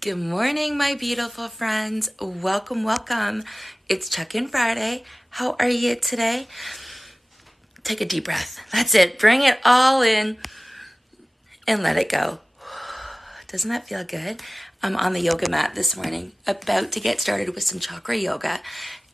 Good morning, my beautiful friends. Welcome, welcome. It's Check In Friday. How are you today? Take a deep breath. That's it. Bring it all in and let it go. Doesn't that feel good? I'm on the yoga mat this morning, about to get started with some chakra yoga.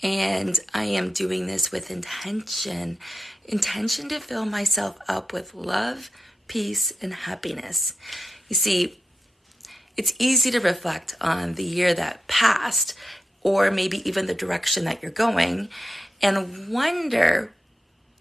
And I am doing this with intention intention to fill myself up with love, peace, and happiness. You see, it's easy to reflect on the year that passed, or maybe even the direction that you're going, and wonder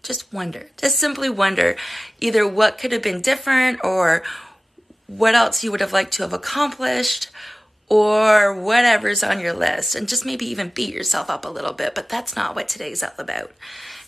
just wonder, just simply wonder either what could have been different or what else you would have liked to have accomplished or whatever's on your list and just maybe even beat yourself up a little bit. But that's not what today's all about.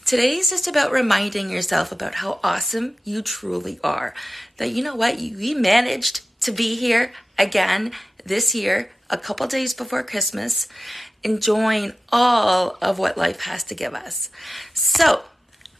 Today's just about reminding yourself about how awesome you truly are. That you know what, you, managed to be here again this year, a couple days before Christmas, enjoying all of what life has to give us. So,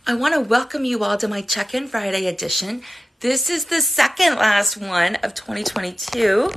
I want to welcome you all to my Check In Friday edition. This is the second last one of 2022.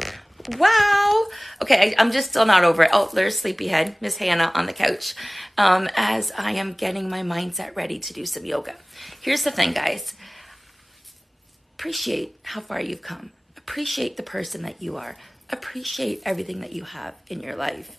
Wow. Okay, I, am just still not over it. Oh, there's Sleepyhead, Miss Hannah on the couch, um, as I am getting my mindset ready to do some yoga. Here's the thing, guys appreciate how far you've come, appreciate the person that you are, appreciate everything that you have in your life.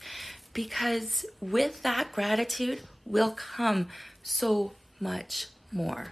Because with that gratitude will come so much more.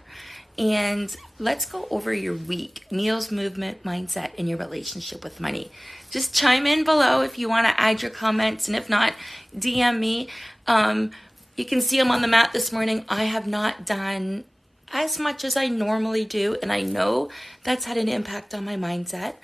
And let's go over your week, meals, movement, mindset, and your relationship with money. Just chime in below if you want to add your comments, and if not, DM me. Um, you can see I'm on the mat this morning. I have not done as much as I normally do, and I know that's had an impact on my mindset.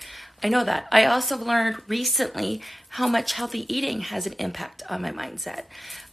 I know that. I also learned recently how much healthy eating has an impact on my mindset.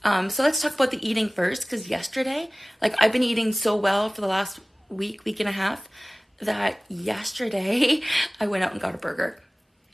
Um, so let's talk about the eating first, because yesterday, like I've been eating so well for the last week, week and a half, that yesterday I went out and got a burger.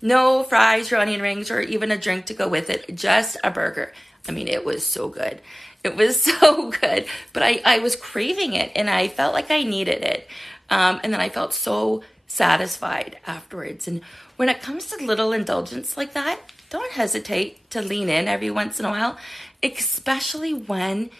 No fries or onion rings or even a drink to go with it, just a burger. I mean, it was so good. It was so good, but I, I was craving it and I felt like I needed it. Um, and then I felt so satisfied afterwards. And when it comes to little indulgence like that, don't hesitate to lean in every once in a while, especially when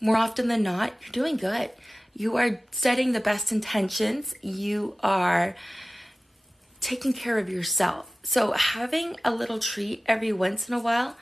more often than not, you're doing good. You are setting the best intentions. You are taking care of yourself. So, having a little treat every once in a while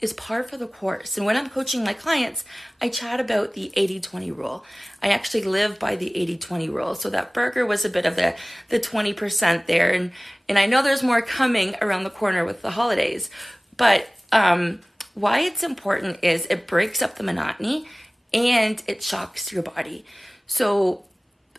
is par for the course. And when I'm coaching my clients, I chat about the 80 20 rule. I actually live by the 80 20 rule. So that burger was a bit of the, the 20% there. And, and I know there's more coming around the corner with the holidays. But um, why it's important is it breaks up the monotony and it shocks your body. So,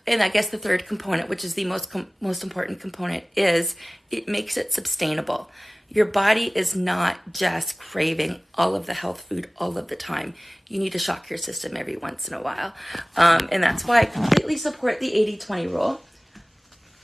and I guess the third component, which is the most com- most important component, is it makes it sustainable. Your body is not just craving all of the health food all of the time. You need to shock your system every once in a while. Um, and that's why I completely support the 80 20 rule.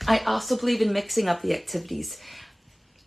I also believe in mixing up the activities.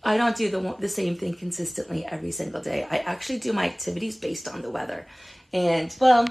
I don't do the, the same thing consistently every single day. I actually do my activities based on the weather. And well,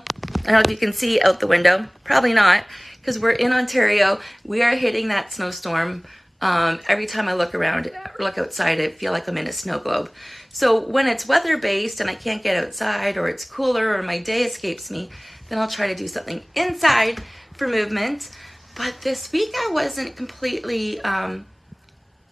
I don't know if you can see out the window. Probably not, because we're in Ontario. We are hitting that snowstorm um, every time I look around, look outside, I feel like I'm in a snow globe. So when it's weather based and I can't get outside, or it's cooler, or my day escapes me, then I'll try to do something inside for movement. But this week I wasn't completely um,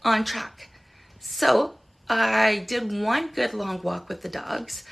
on track. So I did one good long walk with the dogs.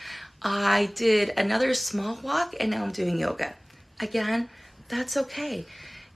I did another small walk, and now I'm doing yoga. Again, that's okay.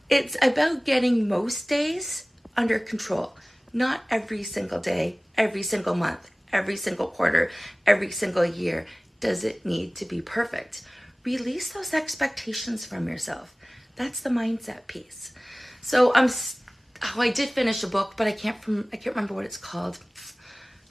It's about getting most days under control. Not every single day, every single month, every single quarter, every single year does it need to be perfect. Release those expectations from yourself. That's the mindset piece. So I'm oh I did finish a book, but I can't from I can't remember what it's called.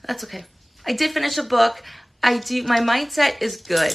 That's okay. I did finish a book. I do my mindset is good.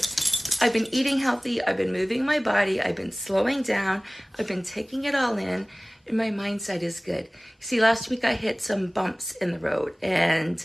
I've been eating healthy, I've been moving my body, I've been slowing down, I've been taking it all in my mindset is good. See, last week I hit some bumps in the road and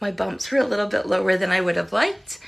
my bumps were a little bit lower than I would have liked,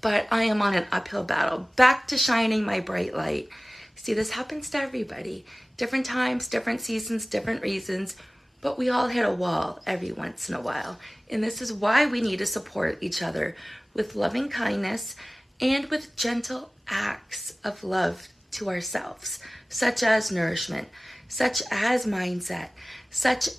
but I am on an uphill battle. Back to shining my bright light. See, this happens to everybody. Different times, different seasons, different reasons, but we all hit a wall every once in a while. And this is why we need to support each other with loving kindness and with gentle acts of love to ourselves, such as nourishment, such as mindset, such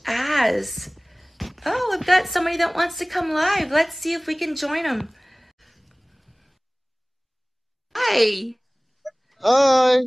as, oh, I've got somebody that wants to come live. Let's see if we can join them. Hi. Hi.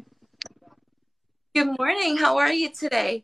Good morning. How are you today?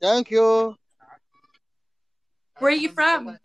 Thank you. Where are you from?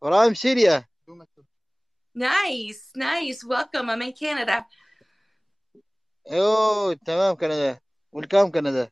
From Syria. Nice, nice. Welcome. I'm in Canada. Oh, تمام كندا. Welcome Canada.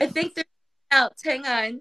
I think they're out. Hang on.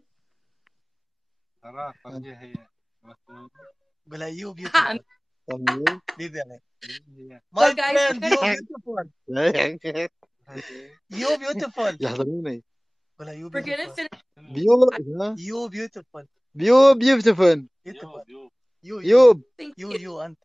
Gula, you Ha, beautiful. Tamam. Did it. Well, My guys, friend, we're you gonna- beautiful. You beautiful. يحضروني. Gula, you we're gonna beautiful. finish. View, ها? You beautiful. view beautiful. Beautiful. You, you, يوب. Thank you, you. you, أنت.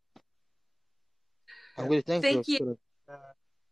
أقول thank Thank you. you.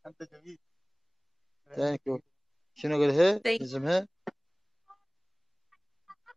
أنت جميل. Thank you. شنو أقولها؟ Thank- اسمها؟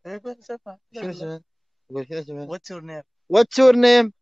إيه، قول اسمها. شنو اسمها؟ أقول شنو اسمها؟ What's your name? What's your name?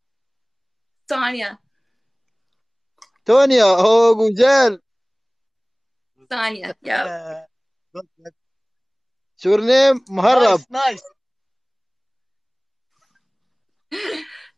Sonia. تونيا. أوه جوجال. Sonia. Yep. Uh, good, good. Your name مهرب. Nice, nice.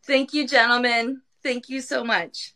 Thank you, gentlemen. Thank you so much.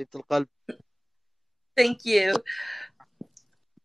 بيت القلب. Thank you.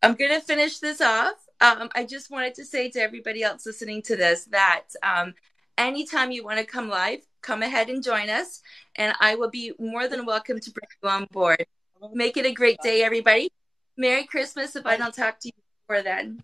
I'm going to finish this off. Um, I just wanted to say to everybody else listening to this that um, anytime you want to come live, come ahead and join us, and I will be more than welcome to bring you on board. Make it a great day, everybody. Merry Christmas if I don't talk to you before then.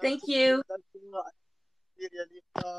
Thank you. Really, uh,